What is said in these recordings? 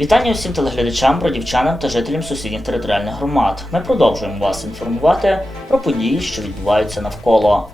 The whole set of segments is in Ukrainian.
Вітання усім телеглядачам, бродівчанам та жителям сусідніх територіальних громад. Ми продовжуємо вас інформувати про події, що відбуваються навколо.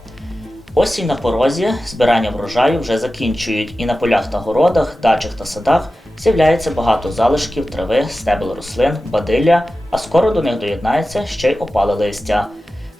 Осінь на порозі, збирання врожаю вже закінчують, і на полях та городах, дачах та садах з'являється багато залишків трави, стебел рослин, бадилля, а скоро до них доєднається ще й опале листя.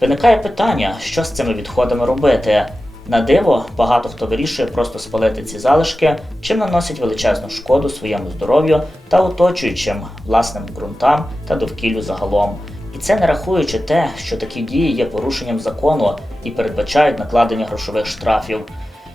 Виникає питання, що з цими відходами робити. На диво, багато хто вирішує просто спалити ці залишки, чим наносить величезну шкоду своєму здоров'ю та оточуючим власним ґрунтам та довкіллю загалом. І це не рахуючи те, що такі дії є порушенням закону і передбачають накладення грошових штрафів.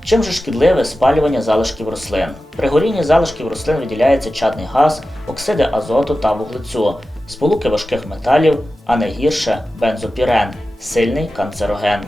Чим же шкідливе спалювання залишків рослин? При горінні залишків рослин виділяється чадний газ, оксиди азоту та вуглецю, сполуки важких металів, а найгірше бензопірен, сильний канцероген.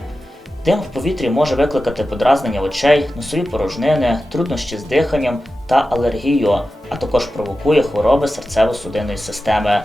Дим в повітрі може викликати подразнення очей, носові порожнини, труднощі з диханням та алергію, а також провокує хвороби серцево-судинної системи.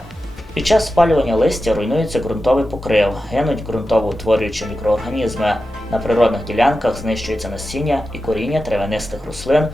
Під час спалювання листя руйнується ґрунтовий покрив, гинуть ґрунтово-утворюючі мікроорганізми. На природних ділянках знищується насіння і коріння травянистих рослин,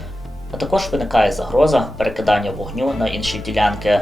а також виникає загроза перекидання вогню на інші ділянки.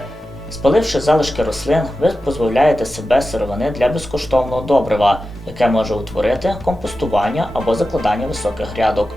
Спаливши залишки рослин, ви позбавляєте себе сировини для безкоштовного добрива, яке може утворити компостування або закладання високих грядок.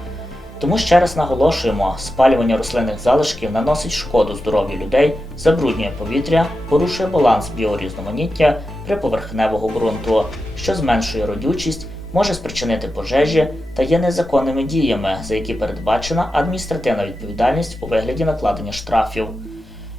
Тому ще раз наголошуємо, спалювання рослинних залишків наносить шкоду здоров'ю людей, забруднює повітря, порушує баланс біорізноманіття приповерхневого ґрунту, що зменшує родючість, може спричинити пожежі та є незаконними діями, за які передбачена адміністративна відповідальність у вигляді накладення штрафів.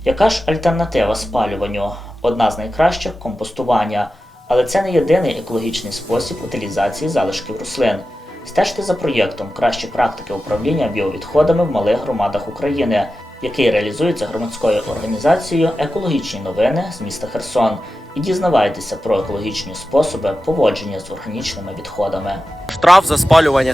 Яка ж альтернатива спалюванню? Одна з найкращих компостування, але це не єдиний екологічний спосіб утилізації залишків рослин. Стежте за проєктом Кращі практики управління біовідходами в малих громадах України, який реалізується громадською організацією Екологічні новини з міста Херсон, і дізнавайтеся про екологічні способи поводження з органічними відходами. Штраф за спалювання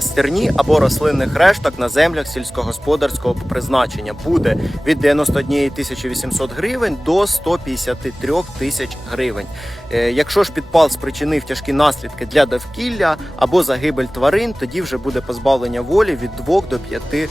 стерні або рослинних решток на землях сільськогосподарського призначення буде від 91 тисячі 800 гривень до 153 тисяч гривень. Е, Якщо ж підпал спричинив тяжкі наслідки для довкілля або загибель тварин, тоді вже буде позбавлення волі від 2 до 5 е,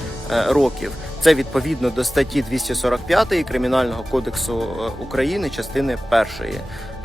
років. Це відповідно до статті 245 Кримінального кодексу е, України, частини першої.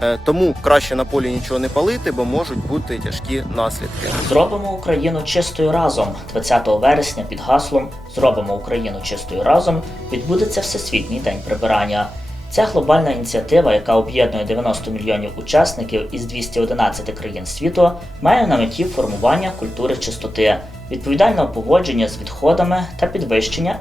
Е, Тому краще на полі нічого не палити, бо можуть бути тяжкі наслідки. Зробимо Україну чистою разом. 20 вересня під гаслом Зробимо Україну чистою разом відбудеться Всесвітній день прибирання. Ця глобальна ініціатива, яка об'єднує 90 мільйонів учасників із 211 країн світу, має на меті формування культури чистоти, відповідального поводження з відходами та підвищення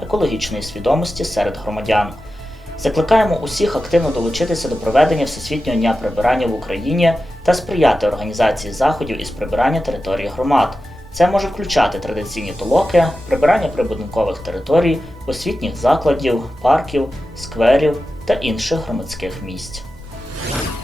екологічної свідомості серед громадян. Закликаємо усіх активно долучитися до проведення Всесвітнього дня прибирання в Україні та сприяти організації заходів із прибирання території громад. Це може включати традиційні толоки, прибирання прибудинкових територій, освітніх закладів, парків, скверів та інших громадських місць.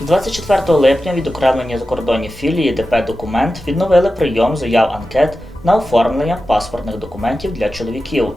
З 24 липня від відокремлені закордонні філії ДП Документ відновили прийом заяв анкет на оформлення паспортних документів для чоловіків.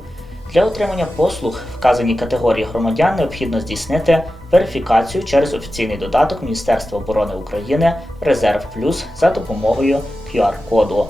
Для отримання послуг вказаній категорії громадян необхідно здійснити верифікацію через офіційний додаток Міністерства оборони України Резерв Плюс за допомогою QR-коду.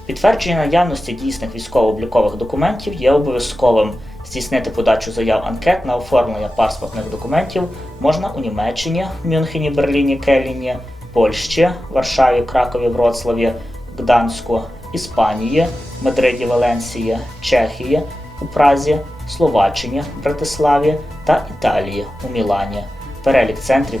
Підтвердження наявності дійсних військово-облікових документів є обов'язковим. Здійснити подачу заяв анкет на оформлення паспортних документів можна у Німеччині, Мюнхені, Берліні, Келіні, Польщі, Варшаві, Кракові, Вроцлаві, Гданську, Іспанії, Мадриді, Валенсії, Чехії, у Празі, Словаччині, Братиславі та Італії у Мілані. Перелік центрів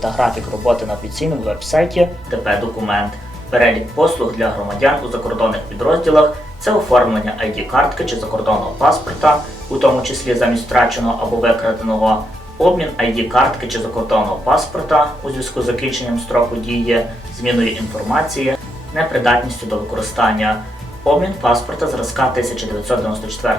та графік роботи на офіційному веб-сайті ДП Документ. Перелік послуг для громадян у закордонних підрозділах це оформлення ID-картки чи закордонного паспорта, у тому числі замість втраченого або викраденого, обмін ID-картки чи закордонного паспорта у зв'язку з закінченням строку дії, зміною інформації, непридатністю до використання, обмін паспорта зразка 1994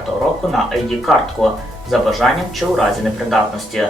року на ID-картку за бажанням чи у разі непридатності.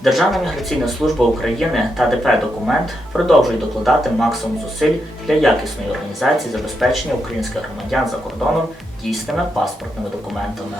Державна міграційна служба України та ДП Документ продовжують докладати максимум зусиль для якісної організації забезпечення українських громадян за кордоном дійсними паспортними документами.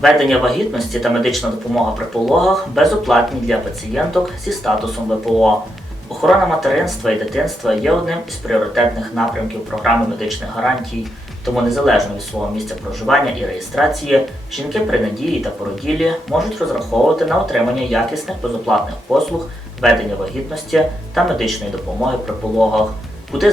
Ведення вагітності та медична допомога при пологах безоплатні для пацієнток зі статусом ВПО. Охорона материнства і дитинства є одним із пріоритетних напрямків програми медичних гарантій. Тому незалежно від свого місця проживання і реєстрації, жінки при надії та породіллі можуть розраховувати на отримання якісних безоплатних послуг, ведення вагітності та медичної допомоги при пологах, куди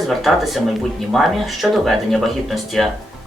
звертатися майбутній мамі щодо ведення вагітності.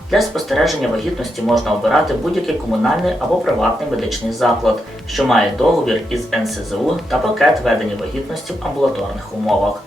Для спостереження вагітності можна обирати будь-який комунальний або приватний медичний заклад, що має договір із НСЗУ та пакет ведення вагітності в амбулаторних умовах.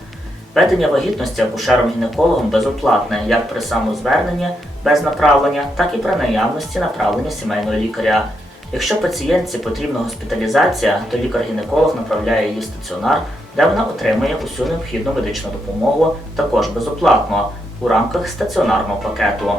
Ведення вагітності акушером-гінекологом безоплатне як при самозверненні без направлення, так і при наявності направлення сімейного лікаря. Якщо пацієнтці потрібна госпіталізація, то лікар-гінеколог направляє її в стаціонар, де вона отримує усю необхідну медичну допомогу також безоплатно у рамках стаціонарного пакету.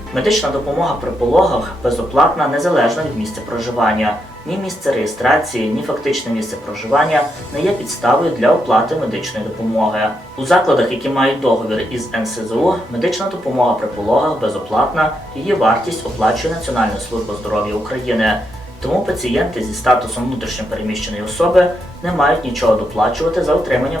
Медична допомога при пологах безоплатна незалежно від місця проживання. Ні місце реєстрації, ні фактичне місце проживання не є підставою для оплати медичної допомоги. У закладах, які мають договір із НСЗУ, медична допомога при пологах безоплатна, її вартість оплачує Національна служба здоров'я України. Тому пацієнти зі статусом внутрішньопереміщеної особи не мають нічого доплачувати за отримання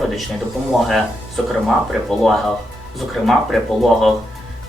медичної допомоги, зокрема при пологах. Зокрема, при пологах.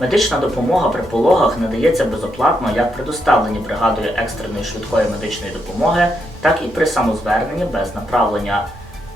Медична допомога при пологах надається безоплатно як при доставленні бригадою екстреної швидкої медичної допомоги, так і при самозверненні без направлення.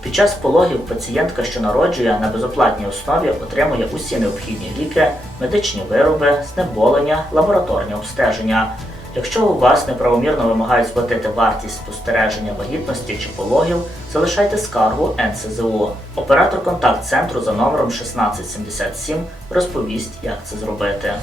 Під час пологів пацієнтка, що народжує на безоплатній основі, отримує усі необхідні ліки, медичні вироби, знеболення, лабораторні обстеження. Якщо у вас неправомірно вимагають сплатити вартість спостереження вагітності чи пологів, залишайте скаргу НСЗУ. Оператор контакт-центру за номером 1677 розповість, як це зробити.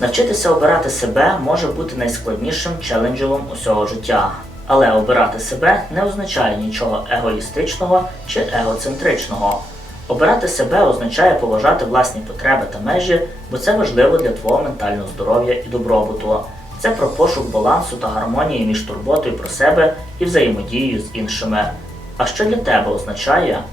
Навчитися обирати себе може бути найскладнішим челенджером усього життя. Але обирати себе не означає нічого егоїстичного чи егоцентричного. Обирати себе означає поважати власні потреби та межі, бо це важливо для твого ментального здоров'я і добробуту. Це про пошук балансу та гармонії між турботою про себе і взаємодією з іншими. А що для тебе означає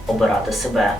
обирати себе?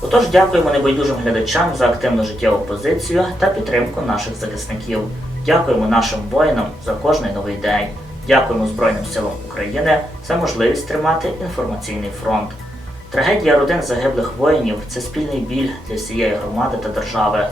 Отож, дякуємо небайдужим глядачам за активну життєву позицію та підтримку наших захисників. Дякуємо нашим воїнам за кожний новий день. Дякуємо Збройним силам України за можливість тримати інформаційний фронт. Трагедія родин загиблих воїнів це спільний біль для всієї громади та держави.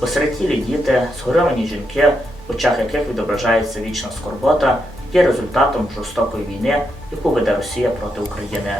Осиротілі діти, згорьовані жінки, в очах яких відображається вічна скорбота, є результатом жорстокої війни, яку веде Росія проти України.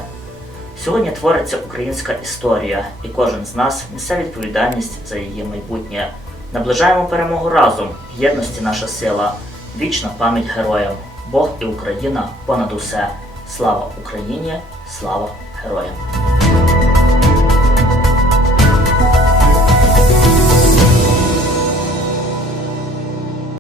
Сьогодні твориться українська історія, і кожен з нас несе відповідальність за її майбутнє. Наближаємо перемогу разом, в єдності наша сила, вічна пам'ять героям, Бог і Україна понад усе. Слава Україні, слава героям!